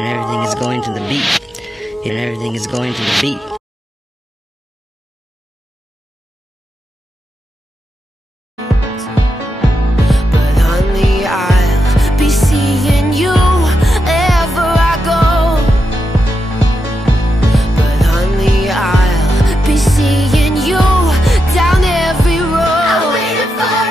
and everything is going to the beat. And everything is going to the beat.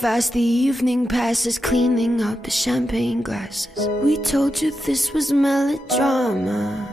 Fast the evening passes, cleaning out the champagne glasses. We told you this was melodrama.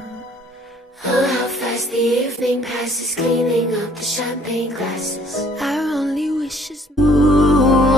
Oh, how fast the evening passes, cleaning up the champagne glasses. Our only wish is. Ooh,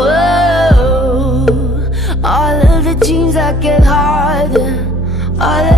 oh, oh. all of the dreams that get harder, all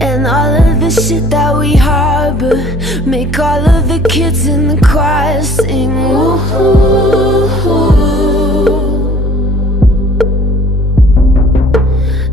And all of the shit that we harbor Make all of the kids in the choir sing ooh,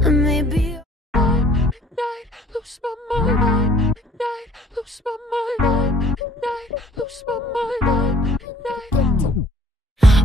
And maybe midnight, lose my mind. Midnight, lose my mind. Midnight, lose my mind. Midnight.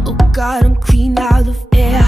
Oh God, I'm clean out of air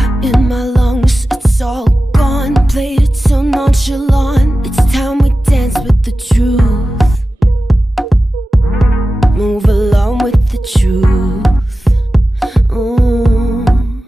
truth Move along with the truth Mm.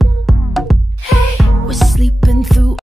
Hey, we're sleeping through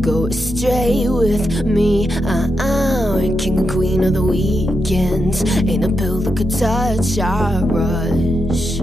Go astray with me uh-uh. We're king and queen of the weekends Ain't a pill that could touch our rush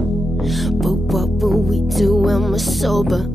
But what will we do when we're sober?